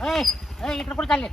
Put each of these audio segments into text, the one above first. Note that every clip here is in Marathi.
इकडे कुठे चालले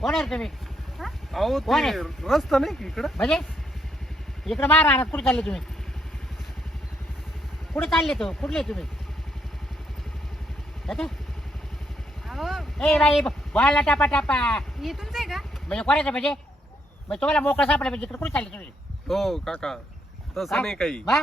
कोण आहे रे तुम्ही? अहो कोण ते आहे? रस्ता नाही का इकडं? म्हणजे? इकडे बाहेर राहणार कुठे चालले तुम्ही? कुठे चालले तो? कुठले तुम्ही? जाते? अहो. ए बाई बोला टापा टापा. हे तुमचं आहे का? म्हणजे कोणाचं म्हणजे? मग तुम्हाला मोकळं सापडलं म्हणजे इकडे कुठे चालले तुम्ही? हो काका. तसं? नाही काही. बा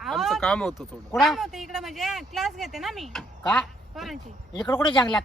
आमचं अहो काम होतं थोडं. कुठं? काम होतं इकडं म्हणजे. क्लास घेते ना मी. का? पोरांची. इकडे कुठे जंगलात?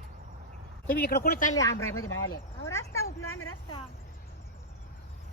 तुम्ही इकडे कुठे चालले आमराईमध्ये भावाले? अहो रस्ता उकलो आम्ही रस्ता.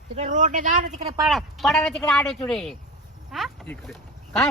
तिकडे रोडने जा ना तिकडे पडा. पडा ना तिकडे आडे चुडे हा? इकडे. काय?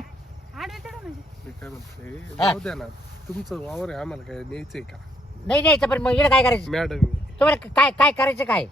आडवे चढू म्हणजे. मी काय म्हणतोय हा. जाऊ द्या ना. तुमचं वावर आहे आम्हाला काय न्यायचंय का? नाही नाही पण मग इकडे काय करायचं? मॅडम तुम्हाला काय काय करायचं काय?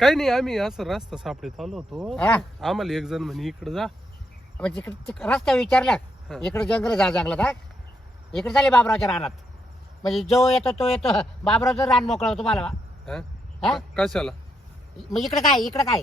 काही नाही आम्ही असं रस्ता सापडीत आलो होतो. हा. आम्हाला एक जण म्हणे इकडे जा. म्हणजे इकडे तिक- रस्त्यावर विचारला. हा. इकडे जंगल जा जंगलात हा. इकडे चालले बाबरावच्या रानात. म्हणजे जो येतो तो येतो. बाबरावचं रान मोकळं होतं तुम्हाला हा? हा? कशाला? मग इकडे काय इकडे काय?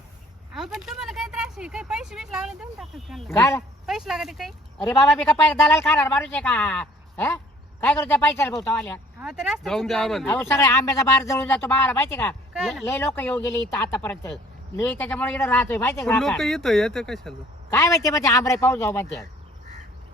अहो पण तुम्हाला काय त्रास आहे? काही पैसे बिस लावले देऊन टाकत त्यांना. काय? पैसे लागते काही? अरे बाबा मी का पाय दलाल खाणार माणूस आहे का? हा? काय करू त्या पैशाला भाऊ तवाल्या? हा तर रस्ता जाऊन द्या चुकला आम्हाला. अहो सगळे आंब्याचा बार जळून जातो मला माहिती का? काय? लय लोक येऊन गेले इथं आतापर्यंत. मी त्याच्यामुळे इकडे राहतोय माहिती का लोक? येतं येते कशाला? काय माहिती म्हणजे आंबराई पाऊस जाऊ म्हणते.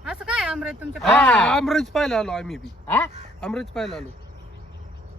असं काय अमरावती तुमच्या हा. अमराज पाहायला आलो आम्ही बी. हा? अमराज पाहायला आलो.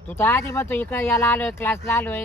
तू तर आधी म्हणतो इकडे याला आलोय क्लासला आलोय.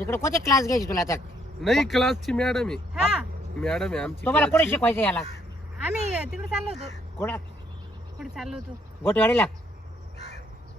इकडे कोणते क्लास घ्यायचे तुला आता नाही क्लासची मॅडम आहे. हा. मॅडम आहे आमची तुम्हाला कोणी classची. शिकवायचं याला? आम्ही तिकडे चाललो होतो. कोणा कुठे चाललो होतो? गोटेवाडीला?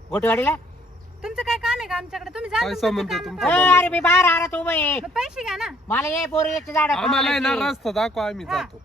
गोटेवाडीला? तुमचं काय काम आहे का आमच्याकडे? तुम्ही जा काय तुमचं संबंध काम तुमचा? ए, करा. अरे मी बाहेर आला तू बाई मग पैसे घ्या ना. मला ये पोरीचे झाड आम्हाला आहे ना रस्ता दाखवा आम्ही हा. जातो.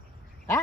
हा?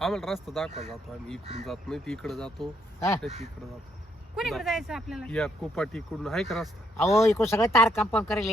आम्हाला रस्ता दाखवा जातो. आम्ही इकडून जात नाही तिकडे जातो. हा. नाही तिकडे जातो. कुणीकडे जायचं आपल्याला? या कोपाटी इकडून आहे का रस्ता? अहो इकडून सगळं तार कंपाऊंड करेल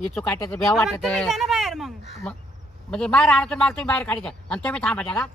इचू काट्याचं मग वाटत. तुम्ही जा ना बाहेर मग. म्हणजे बाहेर आला तर मला तुम्ही बाहेर काढायचं. आणि तुम्ही थांबायचा का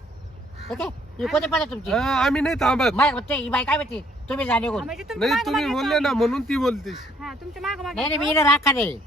ओके? ही कोणती पद्धत तुमची? हा, आम्ही नाही थांबत. ही बाई काय म्हणते? तुम्ही जा निघून. म्हणजे तुमच्या नाही मागं तुम्ही मागे बोलले ना म्हणून ती बोलते हा तुमच्या माग मागे नाही नाही मी राखा नाही?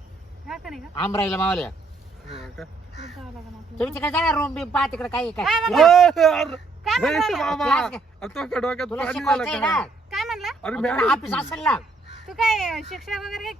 हा का नाही का? आमराईला मावल्या. हा का? तिकडे जा रूम बी पहा तिकडे काही काय. काय ओ, म्हणला? अरे, काय नाही म्हणला? बाबा. क्लास घे. अरे, तुझ्या डोक्यात तुला पाणी झालं शिकवायचंय का? ना काय म्हणला? अरे तुला मॅडम. ऑफिस असेल ना. तू काय शिक्षक वगैरे नाही?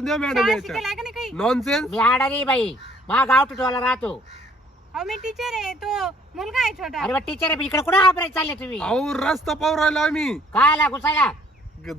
द्या मॅडम शाळा याच्या शिकेल आहे का नाही काही? नॉनसेन्स मी आडारी बाई. मा गाव राहतो. अहो मी टीचर आहे. तो मुलगा आहे छोटा. अरे टीचर आहे इकडे कुठे चालले तुम्ही? अहो रस्ता पाहू राहिला आम्ही. काय आला घुसायला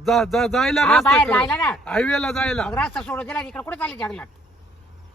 जा- जा- जायला हा बाहेर ना. हायवेला जायला. मग रस्ता सोडून दिला इकडे कुठे चालले जंगलात?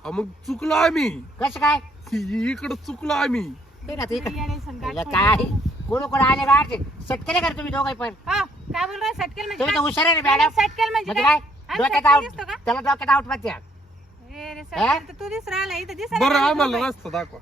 अहो, मग चुकलो आम्ही. कसं काय? इकडं चुकलो आम्ही. ते ना ते इकडे येडे संगाट म्हणलं काय? कोण कोण आले सटकेले कर तुम्ही दोघे पण? हा, काय बोल रहा सटकेल म्हणजे तुम्ही तर काय? हुशार आहे मॅडम सटकेल म्हणजे म्हणजे काय? काय? आम्ही डोक्यात सटकेल आउट दिसतो का? त्याला डोक्यात आउट मारते ए रे, सटकेल तर तू दिस राहिला इथं दिस बरं आम्हाला रस्ता दाखवा.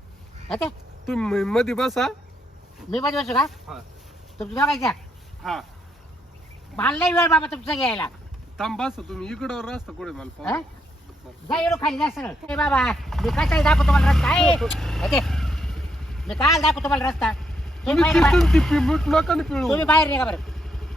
ओके तुम्ही मध्ये बसा. मी मध्ये बसू का? हा. तुमच्या दोघायच्या हा. मला नाही वेळ बाबा तुमचं घ्यायला. थांब बसा तुम्ही. इकडं रस्ता कुठे मला हा? जा एवढं खाली जा सरळ. ए बाबा मी कशाला दाखवतो तुम्हाला रस्ता? ओके मी काय दाखवतो तुम्हाला रस्ता. तुम्ही तुम्ही बाहेर ती नका ना पिळू तुम्ही बाहेर निघा बरं.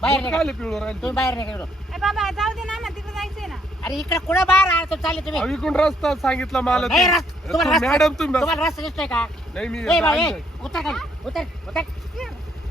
बाहेर निघा. काय पिळू राहिले? तुम्ही बाहेर निघा एवढं ए बाबा जाऊ दे ना तिकडे जायचंय ना. अरे इकडे कुठं बाहेर आला तो चालले तुम्ही. इकडून रस्ता सांगितला मला नाही ते. रस्ता तुम्हाला रस्ता मॅडम तुम्ही. तुम्हाला रस्ता दिसतोय का? नाही मी ए बाबा ए, जाणतोय. उतर खाली. उतर उतर.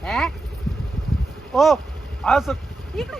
हा? ओ असं इकडे.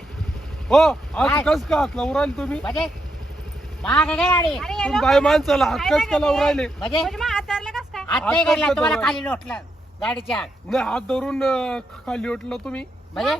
हो काय? असं कस का हात लावून राहिले तुम्ही? म्हणजे माग गाडी. अरे तुम्ही माणसाला काय कस का लावून राहिले म्हणजे? म्हणजे मग हातारलं कस काय? हात नाही आता घडला कसं तुम्हाला धरलं? खाली लोटलं गाडीच्या. नाही हात धरून अं, खाली उठलो तुम्ही? म्हणजे?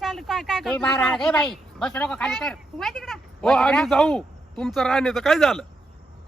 चाल काय काय तुम्ही करतो? बाहेर आला ए बाई बस नको खाली कर वय तिकडं. हो? आम्ही जाऊ. तुमचं राहणे तर काय झालं?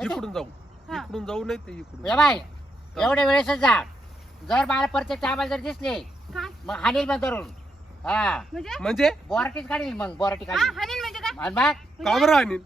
इकडून जाऊ. हा. इकडून जाऊ नाही ते इकडून. बाई एवढ्या वेळेसच जा. जर मला प्रत्येक आम्हाला जर दिसले काय मग हानील मग धरून. हा. म्हणजे? म्हणजे? बोराटीच काढील मग बोराटी हा काढील. हनीन म्हणजे काय? आणि मग का बरं आणीन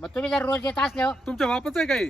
मग तुम्ही जर रोज येत असले हो. तुमच्या बापाच आहे काही?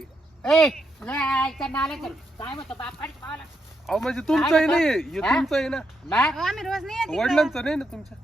ए नाही, त्यांना आले तर. काय म्हणतो बाप काढीच पावाला अहो म्हणजे तुमचं आहे नाही? हे? हा? तुमचं आहे ना? मग आम्ही रोज नाही येत. वडिलांचं नाही ना तुमच्या?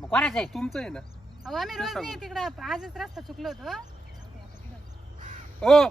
मग कोणाचं आहे? तुमचं आहे ना? अहो आम्ही रोज नाही येत तिकडं आजच रस्ता चुकलो होतो. हो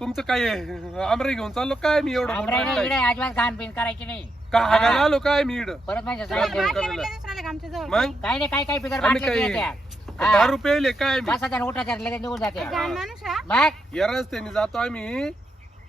तुमचं काय आहे? आमरे घेऊन चाललो. काय मी एवढं बोलून आमराईला इकडे राहिलोय? अजिबात घाण बिन करायची नाही. का हागायला आलो काय मी इकडं? परत म्हणजे काय सांगायचं. बोल- बाटल्या करायला. बिटल्या दिसून राहिले का आमच्या जवळ? मग? काही नाही काही काही बिगर आम्ही बाटल्या काही- येत्या. हा. दारू प्यायले काय मी बसा त्यानं उठायच्या लगेच निघून जाते. लहान माणूस हा मग? या रस्त्याने जातो आम्ही.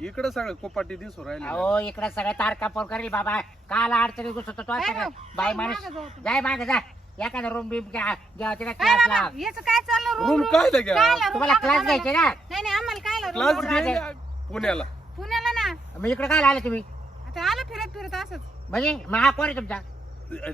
इकडे सगळं कोपाटी दिसू राहिले. अहो इकडे सगळं तारका पोर करेल बाबा. काल अडचणी घुसतो तो काय सगळं गं? बाई काय माणूस मागं जाऊ तू? जाय माग जा. एखादा रूम बिम घ्या. घ्या तिला काय क्लास बाबा लाव. याचं काय चाललं रूम काय room? तुम्हाला क्लास आम्हाला? घ्यायचे ना? नाही नाही आम्हाला काय क्लास? घे पुण्याला. पुण्याला ना. मग इकडे काय आले तुम्ही? आता आलो फिरत फिरत असंच. म्हणजे हा कोण आहे तुमचा?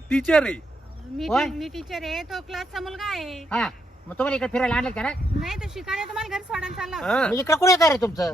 टीचर आहे. मी होय? मी टीचर आहे तो क्लासचा मुलगा आहे. हा मग तुम्हाला इकडे फिरायला आणलं का नाही? तो शिकायला तुम्हाला घरी सोडायला चालला होता. हा. मग इकडे कुठे येतं रे तुमचं?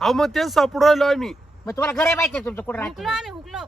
अहो मग तेच सापडलो आम्ही. मग तुम्हाला घर आहे माहिती आहे तुमचं कुठे हुकलो राहतो आम्ही हुकलो.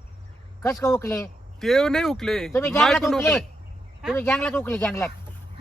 कस का उकले ते नाही उकले तुम्ही जंगलात पण उकले तुम्ही जंगलात उकले जंगलात.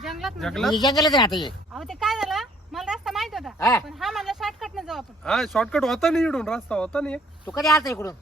जंगलात. जंगलात? हे जंगलच राहते. हे. अहो ते काय झालं? मला रस्ता माहीत हा. होता पण हा म्हणला शॉर्टकट न जाऊ आपण. हा शॉर्टकट होता नाही इकडून रस्ता होता नाही. तू कधी आलता इकडून?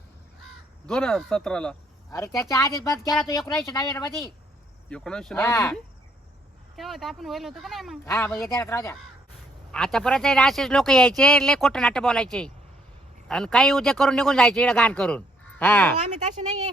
दोन हजार सतराला. अरे त्याच्या आधीच बंद केला तू एकोणऐंशी नव्याण्णवमध्ये. एकोणीसशे हा. नव्याण्णव तेव्हा तर आपण होईल होतो का नाही मग? हा मग येते राहू द्या. आतापर्यंत आहे ना असेच लोक यायचे लय खोटं नाटक बोलायचे. आणि काही उद्या करून निघून जायचे इकडे घाण करून. हा. आम्ही तसे नाहीये.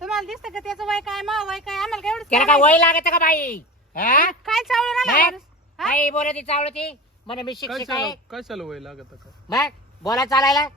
तुम्हाला दिसतं का त्याचं वय काय मग वय काय? आम्हाला काय त्याला काय? वय लागत का बाई? हा? काय चावलं नाही. माणूस? हा? काही बोलती चावलती म्हणे मी शिक्षक आहे. कशाला कशाला वय लागत का? मग? बोला चालायला.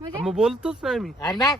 म्हणजे? मग बोलतोच नाही मी. आणि मग?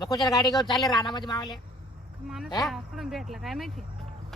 मग कुठच्या गाडी घेऊन चालले रानामध्ये मावले. माणूस हा? कुठून भेटला काय माहिती?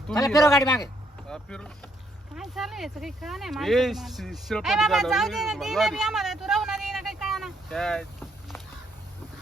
चला फिरव गाडी मागे. हा, फिरू. काय चालू याचं? काही कळा नाही ए, माणसाचं मला. शि- शिरपत ए बाबा गाडा जाऊ दे ना वगैरे दे मला ना बी आम्हाला. तू राहू ना दे ना काही कळा ना. काय?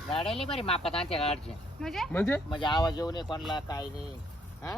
गाड्याला बरी मापात आणते गाडची. म्हणजे? म्हणजे? म्हणजे आवाज येऊ नये कोणाला काय नाही. हा?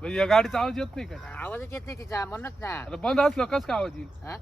म्हणजे या गाडीचा आवाज येत नाही का आवाजच येत नाही तिचा म्हणूनच ना. बंद असलं कस काय आवाज येईल? हा?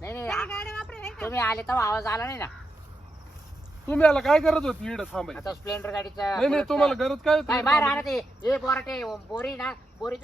नाही नाही काही आ- गाडी वापरे नाही का? तुम्ही आले तेव्हा आवाज आला नाही ना. तुम्ही याला काय करत होती इकडे थांबायचं आता स्प्लेंडर गाडीचा नाही नाही तुम्हाला गरज काय होती काय बाहेर? आणत हे बोराटे बोरी ना बोरी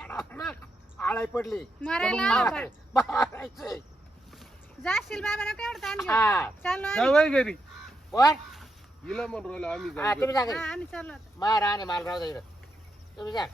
आळाई पडली मारायला. मारायचं. जाशील बाबा ना काय घेऊ हा चाललो आम्ही. घरी बोल हिला म्हणून राहिलो आम्ही हा जाऊ तुम्ही घरी. जा घरी. हा, आम्ही चाललो आता. मार आणि माल राहू दे इकडं. तुम्ही जा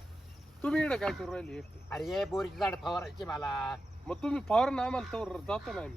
तुम्ही इकडे काय करू राहिली एकटे? अरे हे बोरीची झाड फवारायची मला मग तुम्ही फॉर ना आम्हाला तर जातो ना आम्ही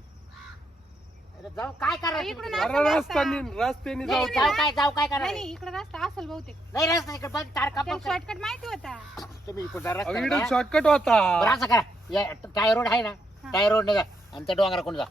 अरे जाऊ काय करायचं? इकडून तुम्ही? असं अरे रस्ता. रस्त्याने रस्त्याने जाऊ. नाही, जाऊ काय जाऊ काय नाही नाही इकडे रस्ता असेल बहुतेक. नाही रस्ता इकडे बंद तार त्याला कापड शॉर्टकट माहिती होता. तुम्ही इकडे रस्ता. शॉर्टकट बरं होता. असं करा. या टायर रोड आहे ना. टायर रोड निघा आणि त्या डोंगरा कोण जा.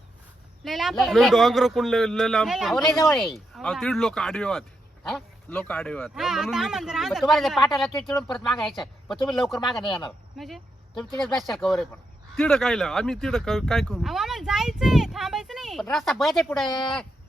लय लांब लय- पडलं. नाही डोंगर कोण लय लय लांब लय लांब. अहो, लय जवळ आहे. हो अहो. तीड लोक आडवे होते हा? लोक आडवे होते हा, म्हणून आता मी आम्हाला जर तिकडे- अंधार मग तुम्हाला ते पडला. पाठाला तुम्ही चिडून परत मागा यायचं. पण तुम्ही लवकर मागा नाही येणार. म्हणजे? तुम्ही तिथेच बसशाल कवर पण तिकडं काय आम्ही तिकडं काय- करू? अहो आम्हाला जायचंय. थांबायचं नाही पण रस्ता बंद आहे पुढे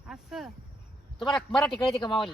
असं तुम्हाला मराठी कळते का मावली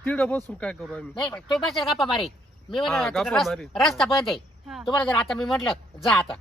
तिकडं बसून काय करू आम्ही नाही तुम्ही बसशाल गप्पा मारी मी हा, म्हणलं गप्पा रस-. रस्ता बंद आहे हा. तुम्हाला जर आता मी म्हटलं जा आता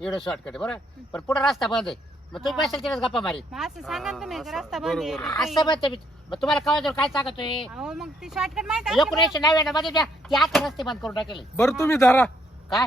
एवढं शॉर्टकट आहे बरोबर पण पुढे रस्ता बंद आहे मग तुम्ही हा. बसाल तिथेच गप्पा मारी मग असं सांगा ना तुम्ही हा, का असं. रस्ता बंद आहे बरोबर. का असं काही? म्हणते मी मग तुम्हाला कवा जर काय सांगतोय अहो मग ती शॉर्टकट माहिती असली एकोणीसशे नव्याण्णवमध्ये द्या ते आता रस्ते बंद करून टाकेले बरं तुम्ही धरा काय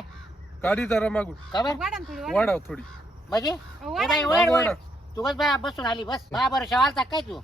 गाडी धरा मागून का बरं. बरं? वाढा ना थोडी वाढा. वाढाव थोडी म्हणजे वाढा. वळ, वळ. वाढा. तू बस बा- बसून आली बस. बा बरं शेवालचा काय तू?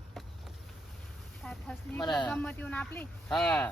काय फसली मला- गंमत येऊन आपली? हा.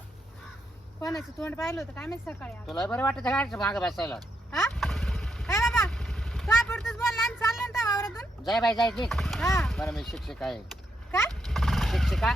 कोणाचं तोंड पाहिलं होतं काय माहिती सकाळी आज. तुला बरं वाटत गाडीचं मागं बसायला? हा? काय बाबा काय पडतोच बोल ना आम्ही चाललो ना त्या वावरातून. जाय बाई जाय हा. बरं मी शिक्षक आहे. काय? शिक्षिका?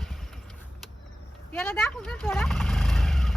याला दाखवू का थोडा.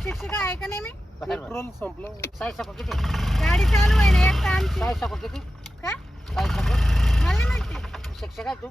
शिक्षिका आहे का नाही मी बरं बरं. पेट्रोल संपलं. साई सकू किती? गाडी चालू आहे ना एकटा आमची. साई सकू किती? काय? साई सकू शिक्षक आहे तू?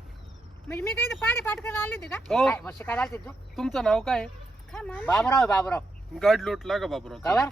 म्हणजे मी काही पाणी पाठ करायला आले होते का? हो. काय? मग शिकायला आलती तू? तुमचं नाव काय आहे? काय माणूस बाबूराव आहे, बाबूराव. गाडी लोटला का बाबूराव. कवर?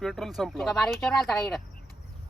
पेट्रोल संपलं. मला विचारून आलता का इकडं?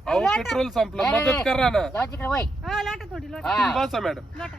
अहो लोटा. पेट्रोल संपलं. नाही, नाही, मदत करा ना. जाऊ तिकडे वय. हो लोटा थोडी लोटा. हा. तुम्ही बसा मॅडम. लोटा.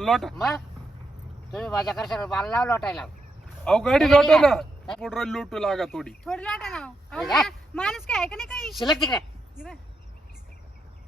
लोटा. मग? तुम्ही माझ्या करशाल मला लाव लोटायला अहो गाडी लोटा. ना. पेट्रोल लोटू लागा थोडी. थोडी लोटा ना अहो, हे? मा- माणूस काय आहे का नाही काही? शिल्लक तिकडे. हे बघ.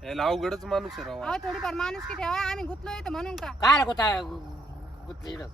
याला अवघडच माणूस आहे राव अहो थोडीफार माणूस की ठेवा आम्ही गुतलो येतो म्हणून का? काय गुता गुतली इकडं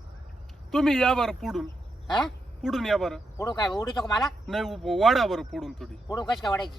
तुम्ही या बरं पुढून. हा? पुढून या बरं. पुढू काय उडीतो का मला? नाही उभं- वाढा बरं पुढून थोडी. पुढू कशी काय वाढायची?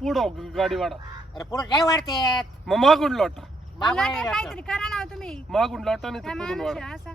पुढं गाडी वाढा अरे पुढे नाही वाढते मग मागून लोटा. मागून लोटा नाही वाढत. काहीतरी करा ना हो तुम्ही. मागून लोटा नाही काय तर पुढून माणूस वाढा. आहे असा.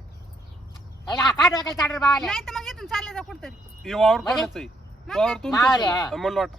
याला हा काय डोक्याला ताडर बावल्या नाही तर मग इथून चालले जा कुठतरी. हे वावर म्हणजे? कोणाचं आहे? मग वावर काय? तुमचं हा. मग लोटा.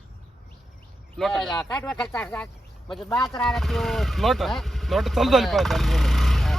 लोटा याला काय डोक्याला ताडर म्हणजे राहिला तू लोटा? लोटा चालू झाली झाली.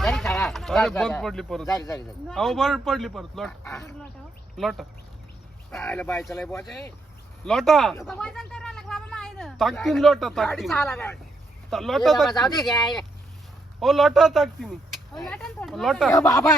घरी चला. अरे बंद पडली परत. लोटा. अहो बंद पडली परत. लोट लोटा. लोटा राहिलं बाय चला बोचे. लोटा तो वजन तर राहिला का बाबा माहीत ताकतीन लोटा गाडी ताकतीन. चाला गाडी. ता- ये लोटा बाबा, जाऊ ताकतीन. दे द्यायला. हो लोटा ताकतीन. हो लोटा. ए बाबा?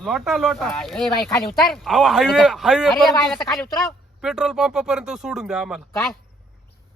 लोटा लोटा ए बाई खाली उतर. अहो हायवे हायवे अरे बायला पर्यंत तर खाली उतराव. पेट्रोल पंपापर्यंत सोडून द्या आम्हाला. काय?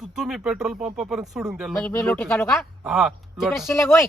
तु- तुम्ही पेट्रोल पंपापर्यंत सोडून द्या. म्हणजे मी लोटी चालू का? हा तिकडे लोटा शिले गोय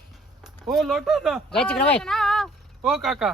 हो लोटा ना. जाय तिकडे वय हो काका.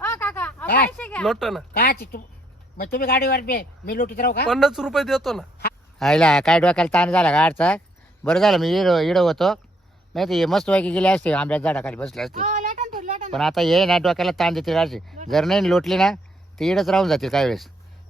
काका. काय? पैसे घ्या. लोटा ना. काय ची तू मग तुम्ही गाडीवर बे मी लोटीत राहू का? पन्नास रुपये देतो ना. आईला काय डोक्याला ताण झाला गाडचा बरं झालं मी इड इड होतो. नाही तर हे मस्त वाकी गेले असते आंब्याच्या झाडाखाली बसले असते. हो लटन थोडी लटन. पण आता ये ना डोक्याला ताण देते गाडची जर नाही लोटली ना तर इडच राहून जाते काही वेळेस.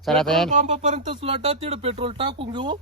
चला आता पेट्रोल पंपापर्यंतच लोटा तिकडे पेट्रोल टाकून घेऊ.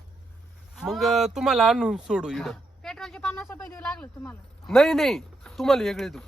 मग तुम्हाला आणून सोडू इकडं पेट्रोलचे पन्नास रुपये देऊ लागले तुम्हाला. नाही नाही. तुम्हाला वेगळे देऊ.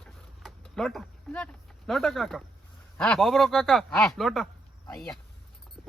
लोटा. लट. लोटा काका. हा. बाबराव काका हा. लोटा. अय्या.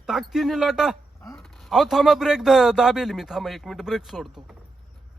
ताकदीने लोटा. अहो थांबा ब्रेक द- दाबेल मी. थांबा एक मिनिट ब्रेक सोडतो.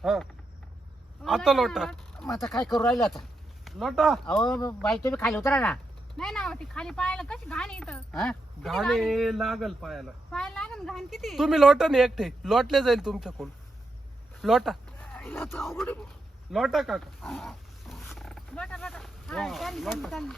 हा. आता लोटा मग आता काय करू राहिलो आता? लोटा. अहो बाई तुम्ही खाली उतरा ना. नाही ना ती खाली पायाला कशी घाण येतं हा? घाणे लागल पायाला. पाय लागन घाण किती? तुम्ही लोटा नाही एकटे. लोटले जाईल तुमच्याकडून. लोटा. लोटा काका. लटा लटा. हा चालेल, चालेल, चालेल.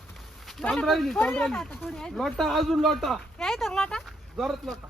चालू लटा, राहिली थोडी चालू लटा राहिली. आता, थोडी आहे. लोटा अजून लोटा. इथं लटा. जरत लोटा.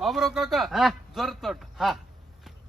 बाबराव काका हा? जरत लोटा. हा.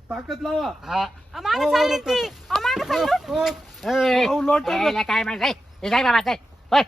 ताकद लावा. हा. मागं हो, चालली लटा. ती. अहो, मागं चालली. हो, ए, अहो, लोटा काय माणसं आहे? हे जाय बाबा जाय. पण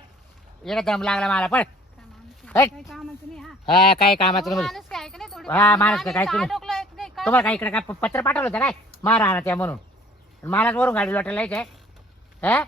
इकडे दम लागला मला काय आहे, हे. काही कामाचं नाही, हा. हा काय कामाचं माणूस काय थोडी. हा, माणूस काय, काय? काम- तुम्हाला काय इकडे काय प- पत्र पाठवलं होतं काय? मारा आणा त्या म्हणून. मलाच वरून गाडी लोटायला यायचंय हा?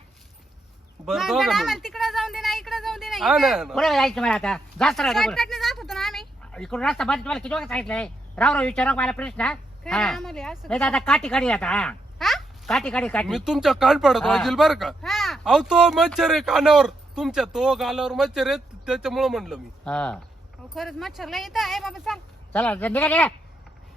बरं दोघं मिळून. तिकडं जाऊन दे ना इकडे जाऊन दे हा ना ना ना. कुठे जायचं मला आता? जास्त राहतो शॉर्टकटने जात होतो ना आम्ही. इकडून रस्ता बंद तुम्हाला किती वेळा सांगितलंय? राव राव विचारा मला प्रश्न हा. काय नाही आम्हाला असं नाही तर आता काठी काढी आता हा. हा? काठी काढी काठी. मी तुमच्या कान पडत हा. वाजेल बरं का? हा. अहो तो मच्छर आहे कानावर. तुमच्या तो गालावर मच्छर आहे त्याच्यामुळे म्हणलं मी. हा. अहो, खरंच मच्छर लय येतं. आहे बाबा चाल. चला ज- निघा निघा.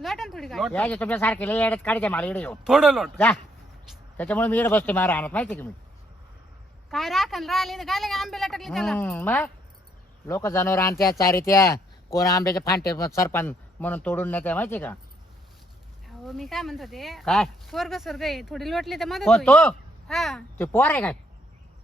लटन थोडी गाडी. लोट. यायचे तुमच्या सारखे लय येड्यात काढते मला इकडे येऊ थोडं लोट. जा. त्याच्यामुळे मी इकडे बसते मारा आणत माहिती का मी? काय राखण राहिले? तर काय लगे आंबे लटकले त्याला? हम्म, मग? लोक जनावर आणत्या चारित्या कोण आंब्याचे फांटे सरपण म्हणून तोडून नेत्या माहिती का? अहो मी काय म्हणत होते काय? स्वर्ग स्वर्ग आहे थोडी लोटली तर मदत कोण होईल. तो? हा. ते पोर आहे काय?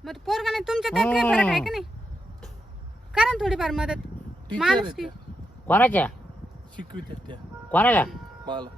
मग पोरगा नाही तुमच्या त्यात काही फरक आहे का नाही? करा ना थोडीफार मदत. माणूस की कोणाच्या? शिकवित्या त्या. कोणाला? मला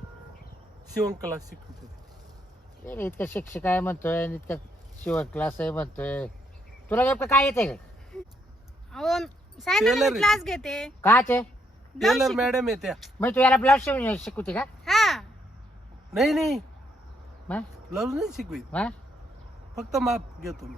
शिवण क्लास शिकवित्या ए, इतकं शिक्षक आहे म्हणतोय आणि इतकं शिवण क्लास आहे म्हणतोय. तुला नेमकं काय येते अहो Tailor आहे. क्लास घेते. काय ते टेलर मॅडम आहे त्या. मग तू याला ब्लाउज शिवून शिकवते का? हा. नाही नाही. मग? ब्लाऊज नाही शिकवीत. मग? फक्त माप घेतो मी.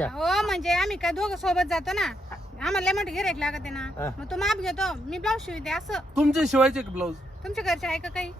त्या. हो म्हणजे आम्ही काय दोघं सोबत जातो ना आम्हाला लय मोठे गिरायक लागत आहे ना. हा. मग तो माप घेतो मी ब्लाऊज शिवते असं. तुमचे शिवायचे का ब्लाऊज तुमच्या घरचे आहे का काही?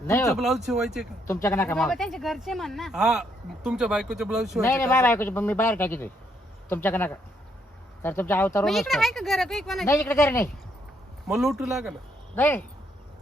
नाही तुमचे हो, ब्लाऊज शिवायचे का? तुमच्याकडे नका बाबा त्यांचे घरचे म्हण ना. हा तुमच्या बायकोचे ब्लाऊज नाही शिवायचे नाही का? बायकोची पण मी बाहेर टाकी तुमच्याकडे नका. तर तुमच्या अवतार मग इकडे आहे का घर काही नाही इकडे घरी नाही. मग लोटू लागा ना. नाही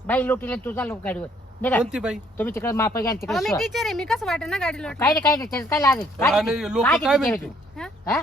बाई लोटीला तू चालू गाडीवर. नाही का कोणती बाई? तुम्ही तिकडे माप घ्या आणि तिकडे मी शिवा. टीचर आहे. मी कसं वाटत ना गाडी लोट काही नाही काही नाही. त्याचं काय लाज आहे? काय आणि ती- लोकं काय? हा? हा?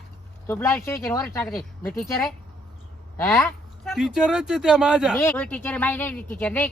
ब्लाउज शिवायची वरच टाकते. मी टीचर आहे. हा? टीचरच आहे त्या माझ्या. तू टीचर माहिती नाही. टीचर नाही.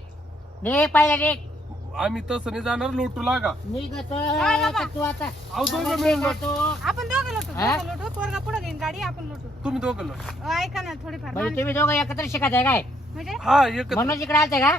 नाही पाहिलं नाही. आम्ही तसं नाही जाणार लोटू लागा. हा, बाबा. तू आता अहो दोघं मिळून. आपण दोघं लोटू हा? दोघं लोटू. पोरगा पुढे घेईन गाडी आपण लोटू. तुम्ही दोघं लोट. अहो, ऐका ना थोडीफार. म्हणजे मान- तुम्ही दोघं एकत्र शिकत आहे काय? म्हणजे? हा एकत्र. म्हणून इकडे आलते का?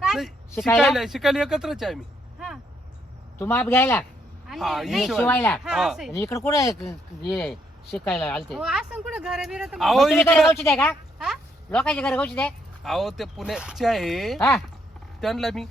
काय? नाही, शिकायला? शिकायला शिकायला एकत्रच आहे आम्ही. हा. तू माप घ्यायला. हा, नाही शिवायला. शिवायला. हा, हा. असं आहे. आणि इकडे कुठे हे शिकायला आलते. हो असं कुठं घर बिर तर अहो, मग तुम्ही इकडे- घरी गावची आहे का? हा? लोकांच्या घरी गावची आहे? अहो ते पुण्याचे आहे. हा. त्यांना मी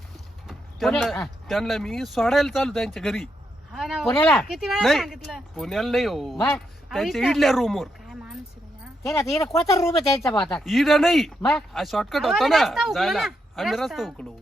त्यांना. त्यांना मी सोडायला चालू त्यांच्या घरी. हा ना हो. पुण्याला? किती वेळा नाही. सांगितलं? पुण्याला नाही हो. मग? त्यांच्या इडल्या रूमवर काय माणूस आहे बाई, हा? ते ना इकडे कोणता रूम आहे त्यांचा भाऊ आता? इडा नाही. मग? हा शॉर्टकट अहो, होता ना जायला. ना, आम्ही रस्ता. उकलो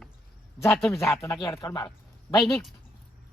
जा तुम्ही जातो ना येडत मार. बाई निघ.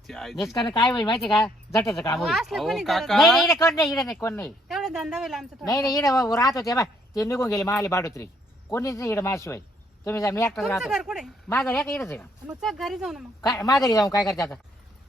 ती आईची. निसकाने काय होईल माहिती का? जटाचं काम होईल. असलं अहो, कोणी काका. करत? नाही नाही इकडे कोण नाही इकडे नाही कोण नाही. तेवढा धंदा होईल आमचा थोडा. नाही नाही इकडे राहत होते बा. ते निघून गेले माले बाडोत्री. कोणीच नाही इकडे माझ्याशिवाय. तुम्ही जा मी एकटाच तुमचं राहतो. कुठे? माझं या का इकडेच आहे का? मग चल घरी जाऊ ना मग. काय माघारी जाऊन काय करते आता?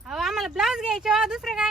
अहो आम्हाला ब्लाऊज घ्यायचे हो, दुसरे काय?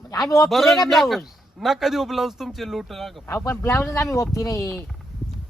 म्हणजे आम्ही ओपती नाही ना बरं ब्लाऊज नका- नका देऊ ब्लाऊज तुमचे लूट अहो पण ब्लाऊजच आम्ही ओपती नाही.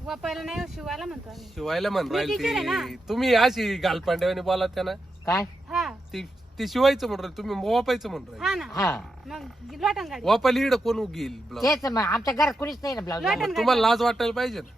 वापायला नाही हो, शिवायला म्हणतो आम्ही. शिवायला म्हण मी राहील teacher आहे ते. ना. तुम्ही अशी गालपांड्याने बोला त्यांना? काय? हा. ती ती शिवायचं म्हणून तुम्ही वापायचं म्हणून राहील. हा ना. हा. मग लोटन गाडी. वापायला इकडं कोण घेईल तेच मग आमच्या घरात कुणीच नाही ना ब्लाऊज लॉटन तुम्हाला लाज वाटायला पाहिजे ना.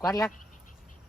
कोणला?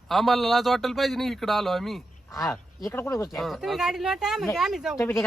आम्हाला लाज वाटायला पाहिजे नाही इकडे आलो आम्ही. हा इकडे कुठे गोष्टी हा. तुम्ही गाडी लोटा म्हणजे आम्ही जाऊ. तुम्ही.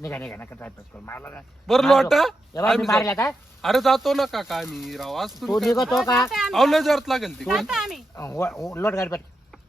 निघा निघा नका टाइमपास करू. मला ना- बरं मारो. लोटा. हे मी आम्ही मारला. का? अरे जातो ना काका आम्ही राव. आज तू तुम्ही निघतो का? जरत लागेल ती. जाता आम्ही. व- व- लोट गाडी पट.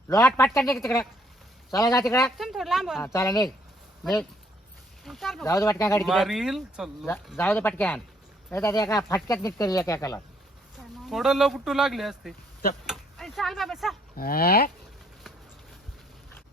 लोट पटकन निघ तिकडे. चला जा तिकडे. तुम्ही थोडं लांब हा, व्हा. चला निघ. निघ. चाल भाऊ. जाऊ दे पटकन गाडी तिकडे. मारील चल. जा- जाऊ दे पटकन. नाही तर एका फटक्यात निघते एका एकाला. थोडं लपटू लागले असते. अरे चाल बाबा चाल. हा?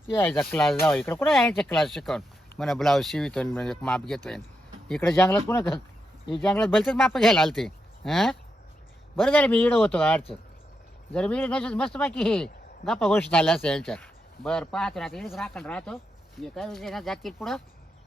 यायचा क्लास जाऊ. इकडे कुठे यायचे क्लास शिकवून म्हणा ब्लाऊज शिवितो म्हणजे माप घेतोय इकडे जंगलात कुणा हे जंगलात भलतेच माप घ्यायला आलते. हा? बरं झालं मी इडं होतो अडचण. जर मी इडं नसेल मस्त बाकी हे गप्पा गोष्ट झाल्या असं यांच्यात बरं पाहतो राहतो इडंच राखण राहतो. हे काय विषय ना जातील पुढं.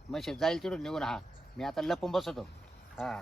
मग जाईल तिकडून निघून हा. मी आता लपून बसतो. हां.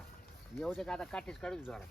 येऊ दे का आता काठीच काढून जोरात